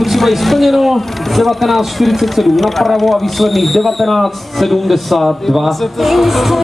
kluci mají splněno, 19.47 napravo a výsledných 19.72.